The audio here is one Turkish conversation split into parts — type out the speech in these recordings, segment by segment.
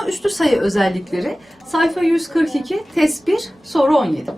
Konu üstü sayı özellikleri. Sayfa 142, test 1, soru 17.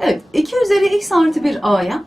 Evet, 2 üzeri x artı 1 a'ya,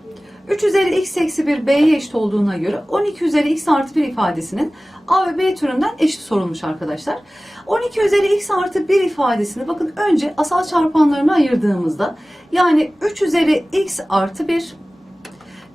3 üzeri x eksi 1 b'ye eşit olduğuna göre 12 üzeri x artı 1 ifadesinin a ve b türünden eşit sorulmuş arkadaşlar. 12 üzeri x artı 1 ifadesini bakın önce asal çarpanlarına ayırdığımızda yani 3 üzeri x artı 1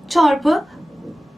çarpı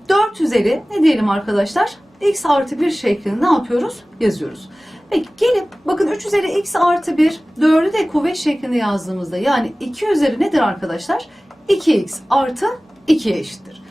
4 üzeri ne diyelim arkadaşlar? x artı 1 şeklinde ne yapıyoruz? Yazıyoruz. Peki gelip bakın 3 üzeri x artı 1 4'ü de kuvvet şeklinde yazdığımızda yani 2 üzeri nedir arkadaşlar? 2x artı 2'ye eşittir.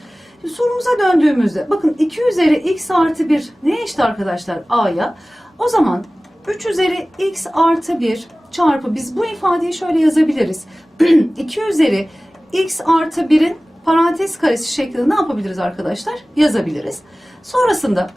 Şimdi sorumuza döndüğümüzde bakın 2 üzeri x artı 1 neye eşit arkadaşlar? a'ya. O zaman 3 üzeri x artı 1 çarpı biz bu ifadeyi şöyle yazabiliriz. 2 üzeri x artı 1'in parantez karesi şeklinde ne yapabiliriz arkadaşlar? Yazabiliriz. Sonrasında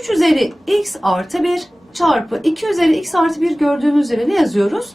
3 üzeri x artı 1 çarpı 2 üzeri x artı 1 gördüğümüz üzere ne yazıyoruz?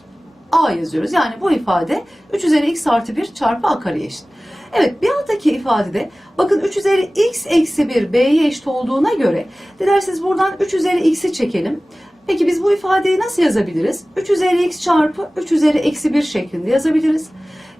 a yazıyoruz. Yani bu ifade 3 üzeri x artı 1 çarpı a kareye eşit. Evet bir alttaki ifadede bakın 3 üzeri x eksi 1 b'ye eşit olduğuna göre dilerseniz buradan 3 üzeri x'i çekelim. Peki biz bu ifadeyi nasıl yazabiliriz? 3 üzeri x çarpı 3 üzeri eksi 1 şeklinde yazabiliriz.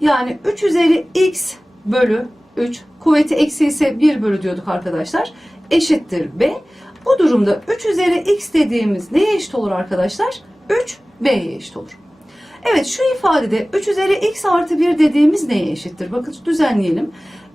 Yani 3 üzeri x bölü 3 kuvveti eksi ise 1 bölü diyorduk arkadaşlar. Eşittir b. Bu durumda 3 üzeri x dediğimiz neye eşit olur arkadaşlar? 3 b'ye eşit olur. Evet şu ifadede 3 üzeri x artı 1 dediğimiz neye eşittir? Bakın düzenleyelim.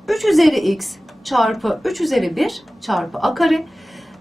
3 üzeri x çarpı 3 üzeri 1 çarpı a kare.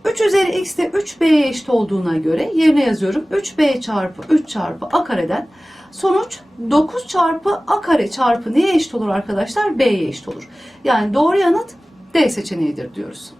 3 üzeri x de 3b'ye eşit olduğuna göre yerine yazıyorum. 3b çarpı 3 çarpı a kareden sonuç 9 çarpı a kare çarpı neye eşit olur arkadaşlar? b'ye eşit olur. Yani doğru yanıt D seçeneğidir diyoruz.